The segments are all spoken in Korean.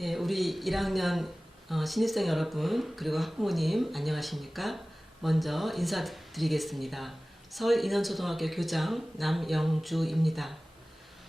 예, 우리 1학년 어, 신입생 여러분 그리고 학부모님 안녕하십니까? 먼저 인사드리겠습니다. 서울 인원초등학교 교장 남영주입니다.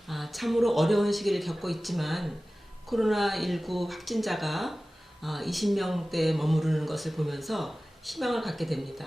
아, 참으로 어려운 시기를 겪고 있지만 코로나19 확진자가 아, 20명대에 머무르는 것을 보면서 희망을 갖게 됩니다.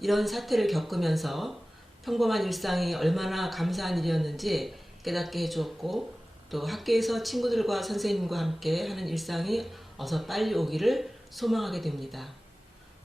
이런 사태를 겪으면서 평범한 일상이 얼마나 감사한 일이었는지 깨닫게 해주었고 또 학교에서 친구들과 선생님과 함께 하는 일상이 어서 빨리 오기를 소망하게 됩니다.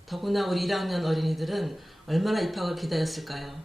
더구나 우리 1학년 어린이들은 얼마나 입학을 기다렸을까요?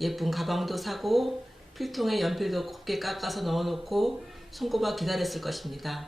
예쁜 가방도 사고 필통에 연필도 곱게 깎아서 넣어놓고 손꼽아 기다렸을 것입니다.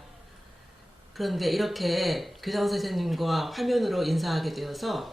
그런데 이렇게 교장 선생님과 화면으로 인사하게 되어서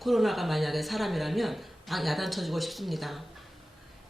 코로나가 만약에 사람이라면 막 야단쳐주고 싶습니다.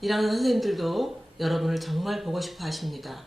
1학년 선생님들도 여러분을 정말 보고 싶어 하십니다.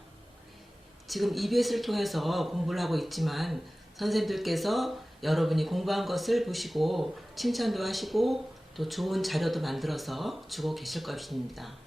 지금 EBS를 통해서 공부를 하고 있지만 선생님들께서 여러분이 공부한 것을 보시고 칭찬도 하시고 또 좋은 자료도 만들어서 주고 계실 것입니다.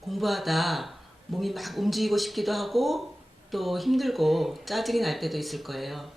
공부하다 몸이 막 움직이고 싶기도 하고 또 힘들고 짜증이 날 때도 있을 거예요.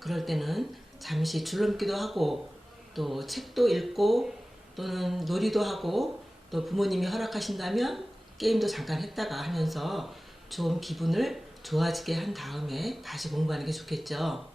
그럴 때는 잠시 줄넘기도 하고 또 책도 읽고 또는 놀이도 하고 또 부모님이 허락하신다면 게임도 잠깐 했다가 하면서 좀 기분을 좋아지게 한 다음에 다시 공부하는 게 좋겠죠.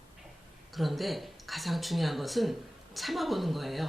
그런데 가장 중요한 것은 참아보는 거예요.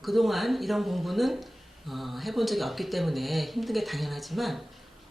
그동안 이런 공부는 어, 해본 적이 없기 때문에 힘든 게 당연하지만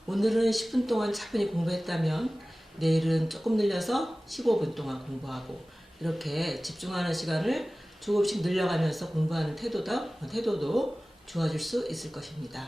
오늘은 10분 동안 차분히 공부했다면 내일은 조금 늘려서 15분 동안 공부하고 이렇게 집중하는 시간을 조금씩 늘려가면서 공부하는 태도도, 태도도 좋아질 수 있을 것입니다.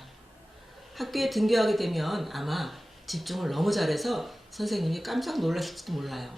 학교에 등교하게 되면 아마 집중을 너무 잘해서 선생님이 깜짝 놀라실지도 몰라요.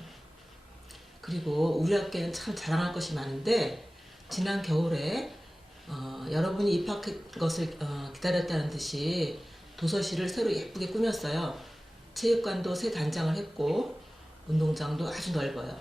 그리고 우리 학교는 참 자랑할 것이 많은데 지난 겨울에 어, 여러분이 입학한 것을 어, 기다렸다는 듯이 도서실을 새로 예쁘게 꾸몄어요. 체육관도 새 단장을 했고 운동장도 아주 넓어요.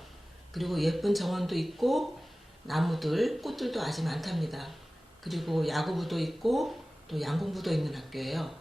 그리고 예쁜 정원도 있고 나무들, 꽃들도 아주 많답니다. 그리고 야구부도 있고 또 양궁부도 있는 학교예요.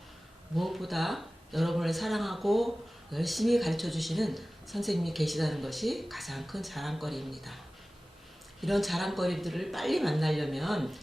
무엇보다 여러분을 사랑하고 열심히 가르쳐 주시는 선생님이 계시다는 것이 가장 큰 자랑거리입니다. 이런 자랑거리들을 빨리 만나려면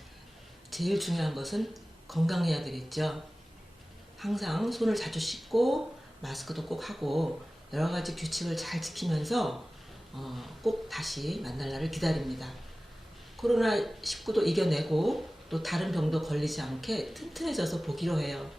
제일 중요한 것은 건강해야 되겠죠. 항상 손을 자주 씻고 마스크도 꼭 하고 여러 가지 규칙을 잘 지키면서 어, 꼭 다시 만날 날을 기다립니다. 코로나19도 이겨내고 또 다른 병도 걸리지 않게 튼튼해져서 보기로 해요.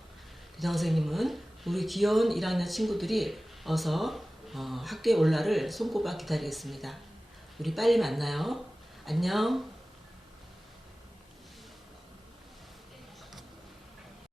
교장 선생님은 우리 귀여운 1학년 친구들이 어서 어, 학교에 올 날을 손꼽아 기다리겠습니다. 우리 빨리 만나요. 안녕.